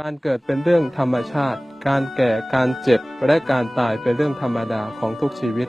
การเกิดเป็นเรื่องธรรมชาติ การแก่ การเจ็บ และการตายเป็นเรื่องธรรมดาของทุกชีวิต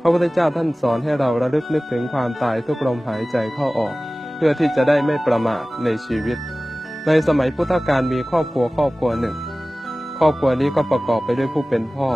พระพุทธเจ้าท่านสอนให้เราระลึกนึกถึงความตายทุกลมหายใจเข้าออก เพื่อที่จะได้ไม่ประมาทในชีวิต ในสมัยพุทธกาลมีครอบครัวครอบครัวหนึ่ง ครอบครัวนี้ก็ประกอบไปด้วยผู้เป็นพ่อ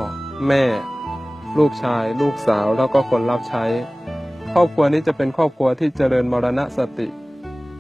แม่ ลูกชาย ลูกสาวแล้วก็คนรับใช้ ครอบครัวนี้จะเป็นครอบครัวที่เจริญมรณสติ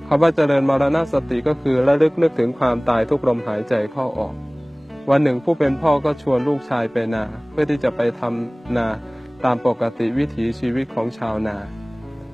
คำว่าเจริญมรณสติก็คือระลึกนึกถึงความตายทุกลมหายใจเข้าออก วันหนึ่งผู้เป็นพ่อก็ชวนลูกชายไปนา เพื่อที่จะไปทำนาตามปกติวิถีชีวิตของชาวนา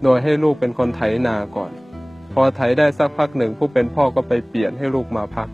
โดยให้ลูกเป็นคนไถนาก่อน พอไถได้สักพักหนึ่งผู้เป็นพ่อก็ไปเปลี่ยนให้ลูกมาพัก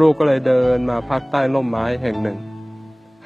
ลูกก็เลยเดินมาพักใต้ร่มไม้แห่งหนึ่ง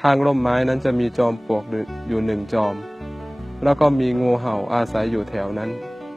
ข้างร่มไม้นั้นจะมีจอมปลวกอยู่หนึ่งจอม แล้วก็มีงูเห่าอาศัยอยู่แถวนั้น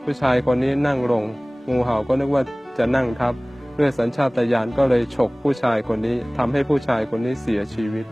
ผู้ชายคนนี้นั่งลง งูเห่าก็นึกว่าจะนั่งทับ ด้วยสัญชาตญาณก็เลยฉกผู้ชายคนนี้ทำให้ผู้ชายคนนี้เสียชีวิต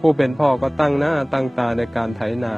ผู้เป็นพ่อก็ตั้งหน้าตั้งตาในการไถนา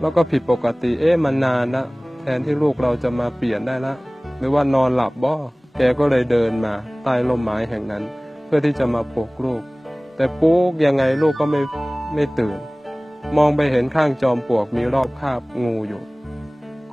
แล้วก็ผิดปกติเอ๊ะมันนานละแทนที่ลูกเราจะมาเปลี่ยนได้ละหรือว่านอนหลับบ่แกก็เลยเดินมาใต้ร่มไม้แห่งนั้น เพื่อที่จะมาปลุกลูก แต่ปลุกยังไงลูกก็ไม่ไม่ตื่น มองไปเห็นข้างจอมปลวกมีรอบคาบงูอยู่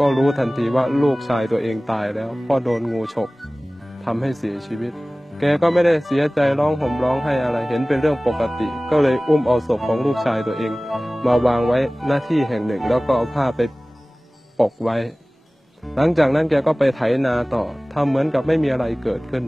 ก็รู้ทันทีว่าลูกชายตัวเองตายแล้วพ่อโดนงูฉกทำให้เสียชีวิต แกก็ไม่ได้เสียใจร้องห่มร้องไห้อะไรเห็นเป็นเรื่องปกติ ก็เลยอุ้มเอาศพของลูกชายตัวเอง มาวางไว้หน้าที่แห่งหนึ่ง แล้วก็เอาผ้าไปปกไว้ หลังจากนั้นแกก็ไปไถนาต่อทำเหมือนกับไม่มีอะไรเกิดขึ้น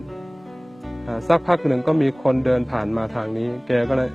สักพักหนึ่งก็มีคนเดินผ่านมาทางนี้ แกก็เลย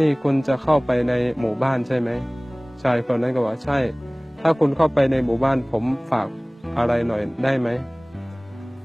นี่คุณจะเข้าไปในหมู่บ้านใช่ไหมชายคนนั้นก็ว่าใช่ ถ้าคุณเข้าไปในหมู่บ้านผมฝากอะไรหน่อยได้ไหม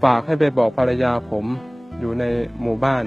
ฝากให้ไปบอกภรรยาผมอยู่ในหมู่บ้าน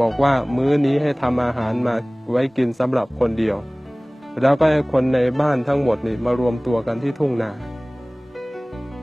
บอกว่ามื้อนี้ให้ทำอาหารมาไว้กินสำหรับคนเดียว แล้วก็ให้คนในบ้านทั้งหมดนี่มารวมตัวกันที่ทุ่งนา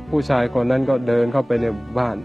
ผู้ชายคนนั้นก็เดินเข้าไปในหมู่บ้าน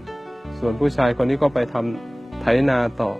ส่วนผู้ชายคนนี้ก็ไปทำไถนาต่อ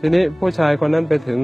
ทีนี้ผู้ชายคนนั้นไปถึง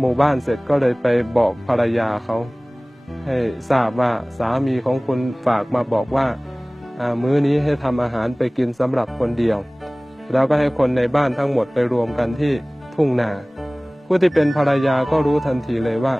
หมู่บ้านเสร็จก็เลยไปบอกภรรยาเขา ให้ทราบว่าสามีของคุณฝากมาบอกว่ามื้อนี้ให้ทำอาหารไปกินสำหรับคนเดียว แล้วก็ให้คนในบ้านทั้งหมดไปรวมกันที่ทุ่งนา ผู้ที่เป็นภรรยาก็รู้ทันทีเลยว่า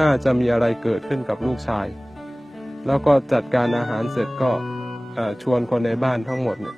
น่าจะมีอะไรเกิดขึ้นกับลูกชาย แล้วก็จัดการอาหารเสร็จก็ชวนคนในบ้านทั้งหมดเนี่ย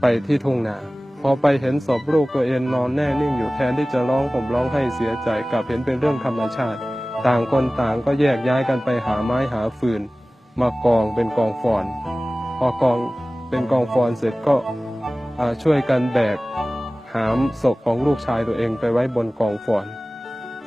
ไปที่ทุ่งนา พอไปเห็นศพลูกตัวเองนอนแน่นิ่งอยู่แทนที่จะร้องห่มร้องให้เสียใจกลับเห็นเป็นเรื่องธรรมชาติ ต่างคนต่างก็แยกย้ายกันไปหาไม้หาฟืน มากองเป็นกองฟอน พอกองเป็นกองฟอนเสร็จก็ช่วยกันแบกหามศพของลูกชายตัวเองไปไว้บนกองฟอน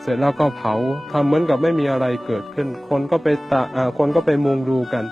เสร็จแล้วก็เผาทำเหมือนกับไม่มีอะไรเกิดขึ้น คนก็ไปตาคนก็ไปมุงดูกัน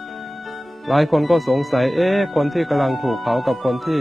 หลายคนก็สงสัยเอ๊ะคนที่กำลังถูกเผากับคนที่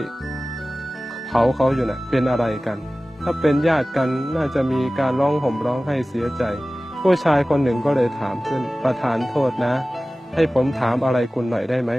เผาเขาอยู่น่ะเป็นอะไรกัน ถ้าเป็นญาติกันน่าจะมีการร้องห่มร้องให้เสียใจ ผู้ชายคนหนึ่งก็เลยถามขึ้นประธานโทษนะ ให้ผมถามอะไรคุณหน่อยได้ไหม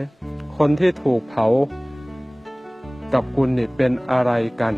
คนที่ถูกเผากับคุณนี่เป็นอะไรกัน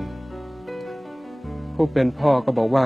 ผู้เป็นพ่อก็บอกว่า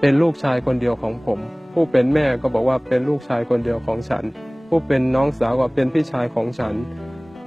เป็นลูกชายคนเดียวของผม ผู้เป็นแม่ก็บอกว่าเป็นลูกชายคนเดียวของฉัน ผู้เป็นน้องสาวก็เป็นพี่ชายของฉัน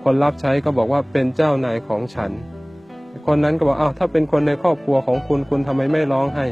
คนรับใช้ก็บอกว่าเป็นเจ้านายของฉัน คนนั้นก็บอกอ้าวถ้าเป็นคนในครอบครัวของคุณคุณทำไมไม่ร้องให้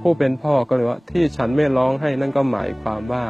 ผู้เป็นพ่อก็เลยว่า ที่ฉันไม่ร้องให้นั่นก็หมายความว่า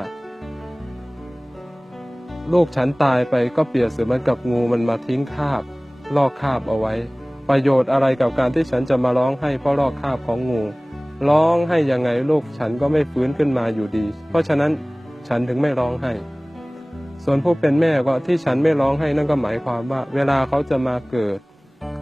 ลูกฉันตายไปก็เปรียบเสมือนกับงูมันมาทิ้งคาบ ลอกคาบเอาไว้ ประโยชน์อะไรกับการที่ฉันจะมาร้องให้เพราะลอกคาบของงูร้องให้ยังไงลูกฉันก็ไม่ฟื้นขึ้นมาอยู่ดี เพราะฉะนั้นฉันถึงไม่ร้องให้ ส่วนผู้เป็นแม่ก็ที่ฉันไม่ร้องให้นั่นก็หมายความว่า เวลาเขาจะมาเกิด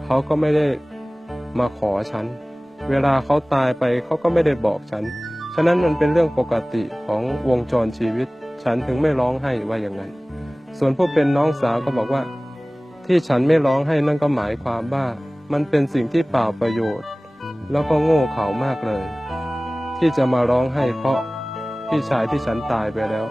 เขาก็ไม่ได้มาขอฉัน เวลาเขาตายไปเขาก็ไม่ได้บอกฉัน ฉะนั้นมันเป็นเรื่องปกติของวงจรชีวิต ฉันถึงไม่ร้องให้ว่าอย่างนั้น ส่วนผู้เป็นน้องสาวก็บอกว่า ที่ฉันไม่ร้องให้นั่นก็หมายความว่า มันเป็นสิ่งที่เปล่าประโยชน์ แล้วก็โง่เขลามากเลย ที่จะมาร้องให้เพราะพี่ชายที่ฉันตายไปแล้ว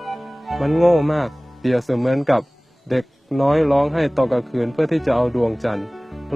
มันโง่มากเปรียบเสมือนกับเด็กน้อยร้องให้ตอนกลางคืนเพื่อที่จะเอาดวงจันทร์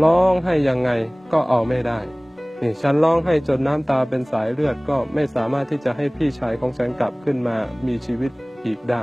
ร้องให้ยังไงก็เอาไม่ได้ นี่ฉันร้องให้จนน้ำตาเป็นสายเลือดก็ไม่สามารถที่จะให้พี่ชายของฉันกลับขึ้นมามีชีวิตอีกได้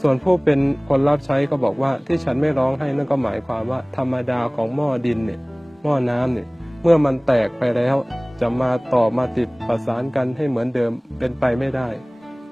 ส่วนผู้เป็นคนรับใช้ก็บอกว่าที่ฉันไม่ร้องให้นั่นก็หมายความว่า ธรรมดาของหม้อดินเนี่ยหม้อน้ำเนี่ยเมื่อมันแตกไปแล้ว จะมาต่อมาติดประสานกันให้เหมือนเดิมเป็นไปไม่ได้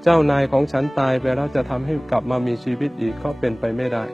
เจ้านายของฉันตายไปแล้วจะทำให้กลับมามีชีวิตอีกก็เป็นไปไม่ได้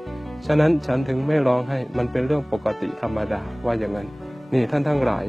ฉะนั้นฉันถึงไม่ร้องให้มันเป็นเรื่องปกติธรรมดาว่าอย่างนั้น นี่ท่านทั้งหลาย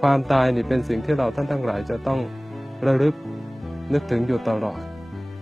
ความตายนี่เป็นสิ่งที่เราท่านทั้งหลายจะต้องระลึกนึกถึงอยู่ตลอด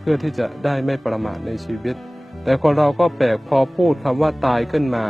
เพื่อที่จะได้ไม่ประมาทในชีวิต แต่คนเราก็แปลกพอพูดคำว่าตายขึ้นมา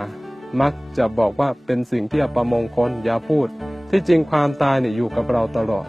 มักจะบอกว่าเป็นสิ่งที่อัปมงคลอย่าพูด ที่จริงความตายนี่อยู่กับเราตลอด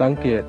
สังเกต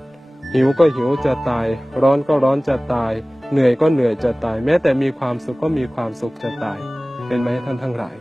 หิวก็หิวจะตาย ร้อนก็ร้อนจะตาย เหนื่อยก็เหนื่อยจะตาย แม้แต่มีความสุขก็มีความสุขจะตาย เป็นไหมท่านทั้งหลาย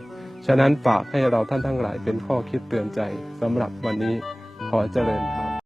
ฉะนั้นฝากให้เราท่านทั้งหลายเป็นข้อคิดเตือนใจสำหรับวันนี้ขอเจริญพร